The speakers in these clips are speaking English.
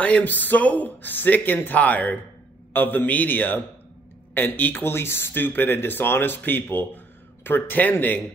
I am so sick and tired of the media and equally stupid and dishonest people pretending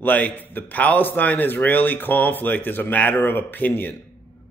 like the Palestine Israeli conflict is a matter of opinion.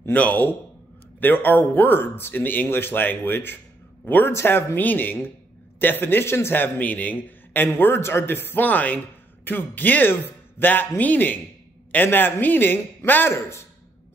No, there are words in the English language. Words have meaning, definitions have meaning, and words are defined to give that meaning. And that meaning matters.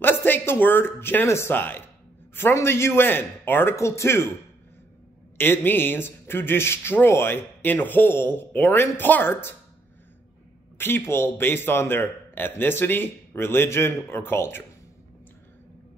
Let's take the word genocide. From the UN, Article 2, it means to destroy in whole or in part people based on their ethnicity, religion, or culture.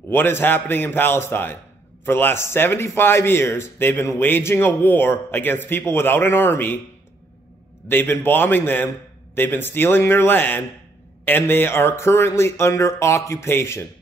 What is happening in Palestine? For the last 75 years, they've been waging a war against people without an army. They've been bombing them. They've been stealing their land. And they are currently under occupation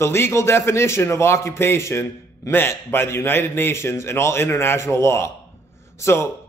the legal definition of occupation met by the United Nations and all international law. So,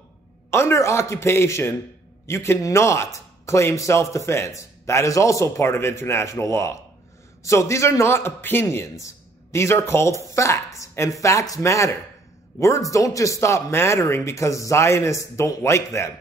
under occupation, you cannot claim self defense. That is also part of international law. So, these are not opinions, these are called facts, and facts matter. Words don't just stop mattering because Zionists don't like them.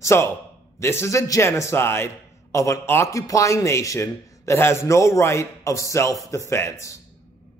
So, this is a genocide of an occupying nation that has no right of self defense.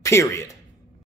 Period.